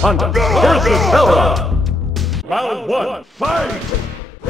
Hunter versus Bella. Round one, fight!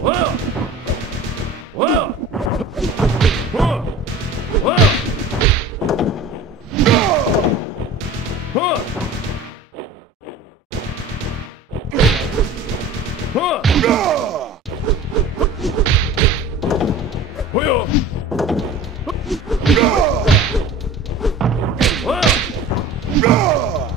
Whoa! Whoa!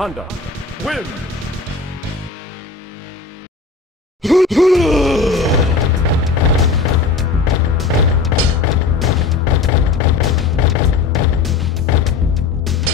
Honda, win!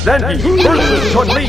then he versus Chun-Li!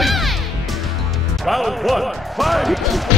Round one, fight!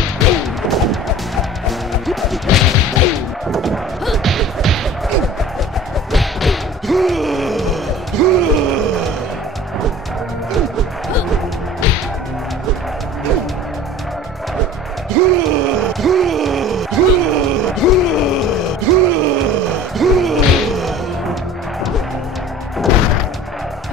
Uh, uh.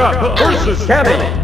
up. Versus Kenny.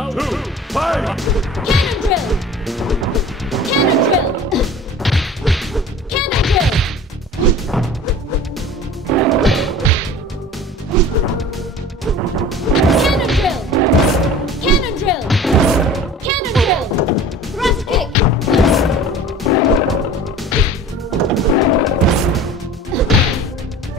Round two. Cannon drill!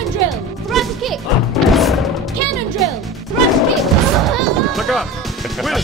Cannon drill! Thrust kick! Cannon drill! Thrust kick! Sagat, win.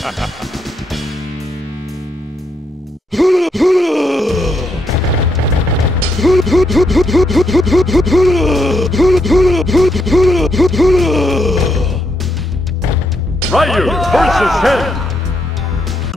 Ryu versus Ken.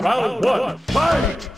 Round one, fight.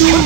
That's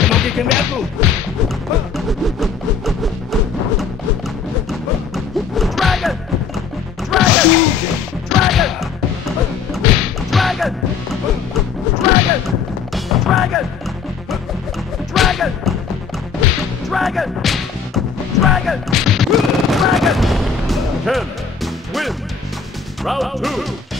an ugly can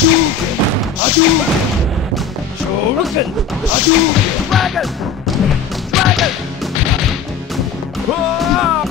Hadouken! Hadouken! Shoryuken! Hadouken! Dragon! Dragon! Ah!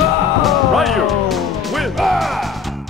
Ah! Ryu! Win! Ah!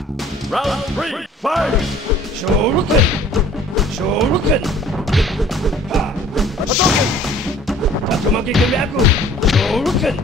Round three! Fight! Shoryuken! Shoryuken! Ha! Hadouken! Tatsumaki Senpukyaku! Shoryuken!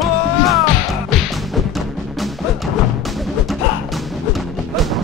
Ah!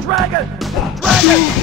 Dragon! Hurricane!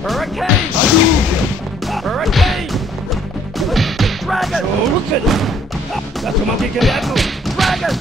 Hurricane! Hurricane! Dragon! Dragon!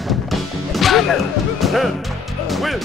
Dragon! Ken, win!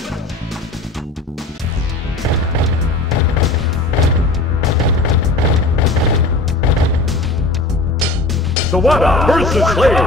Sawada versus Slade!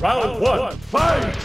Round one, fight!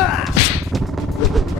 Ha!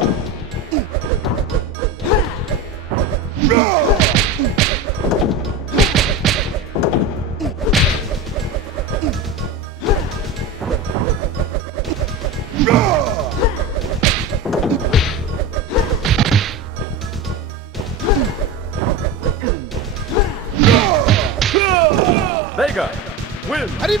win.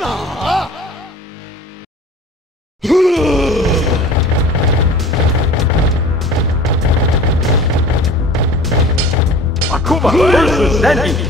Akuma versus Zangief.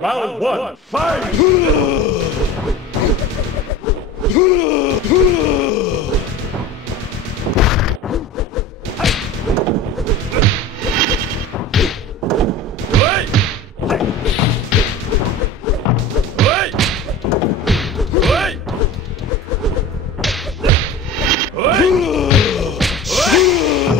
Round one, fight!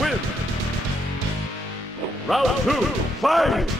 Win. Round two, fight!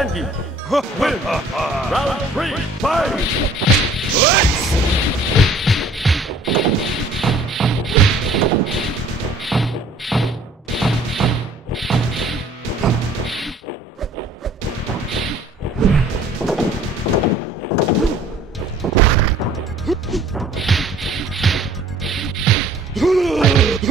Zangief win. Round three, fight! Zangief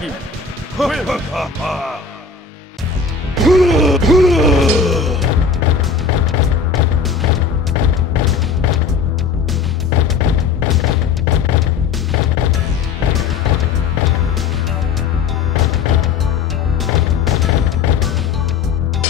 win.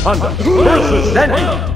Honda versus Zangief.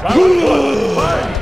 Round one, fight!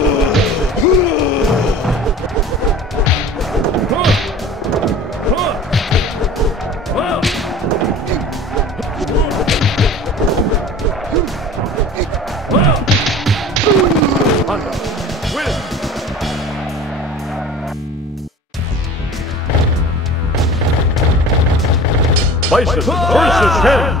Bison versus Ken.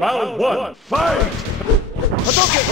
Round one, fight! Hadouken!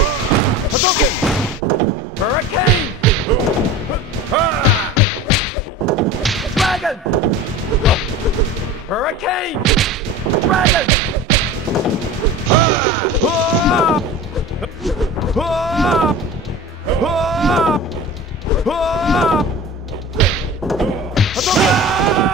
Hadouken! Hurricane! Dragon! Hurricane! Dragon!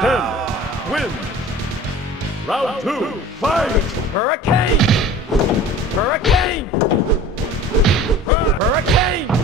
Ken, win! Round two, fight! Hurricane! Hurricane! Hurricane! Hurricane!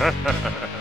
Ha ha ha ha.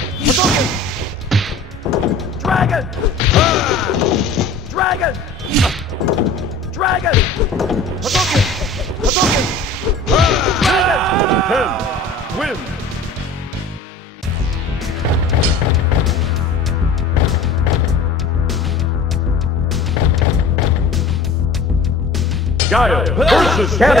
Versus Kenny.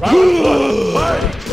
Round one, fight!